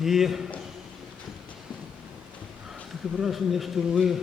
І таке враження, що ви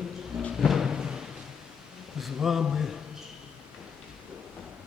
з вами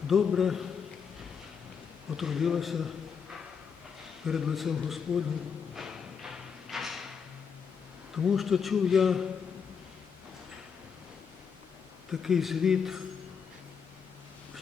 добре потрудилася перед лицем Господнім. Тому що чув я такий звіт,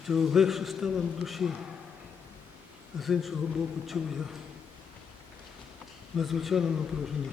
що легше стало на душі, а з іншого боку чув я надзвичайно напружені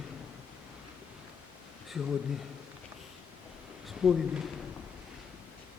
сьогодні сповіді.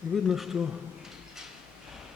І видно, що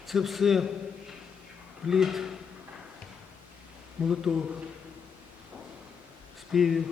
це все плід молитов, співів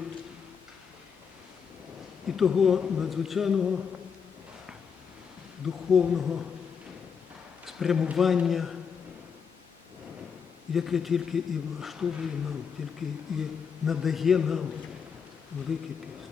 і того надзвичайного духовного спрямування, яке тільки і влаштовує нам, тільки і надає нам Великий піст.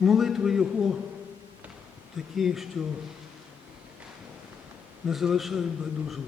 Молитви його такі, що не залишають байдужими.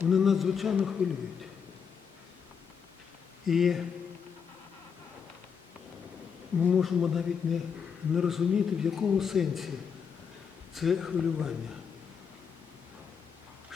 Вони надзвичайно хвилюють. І ми можемо навіть не, не розуміти, в якому сенсі це хвилювання.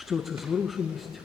Що це зворушеність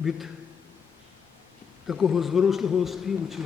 від такого зворушливого співу, чи,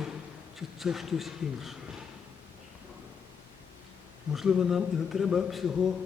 чи це щось інше. Можливо, нам і не треба всього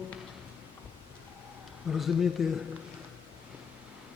розуміти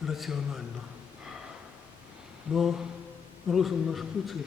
раціонально. Бо розум наш куций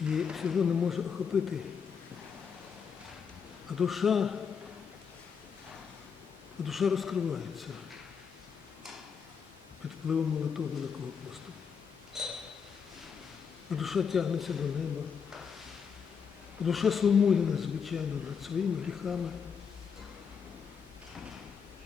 і всього не може охопити. А душа, душа розкривається під впливом молитви Великого посту. А душа тягнеться до неба. А душа сумує надзвичайно над своїми гріхами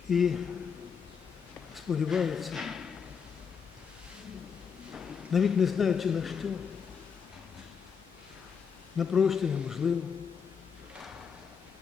і сподівається, навіть не знаючи на що, на прощення можливо,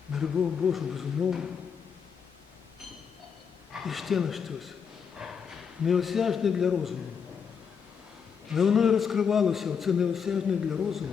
на любов Божу безумовно, і ще на щось. Неосяжне для розуму. Але воно і розкривалося, оце неосяжне для розуму.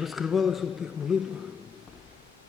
Розкривалося в тих молитвах,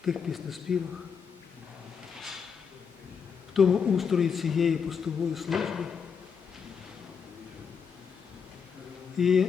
в тих піснеспівах, в тому устрої цієї постової служби. І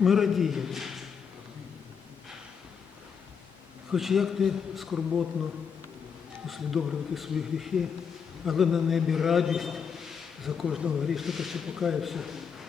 ми радіємо. Хоч як не скорботно усвідомлювати свої гріхи, але на небі радість за кожного грішника, що покаявся.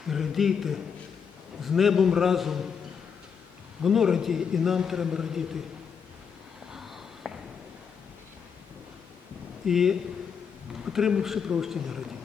Радійте з небом разом. Воно радіє, і нам треба радіти. І отримавши прощення радіти.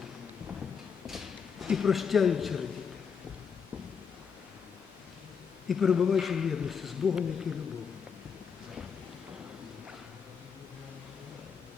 І прощаючи радіти. І перебуваючи в єдності з Богом, який любов.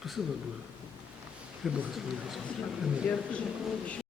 Спасибо, Боже. Хай Бог благословить Господь.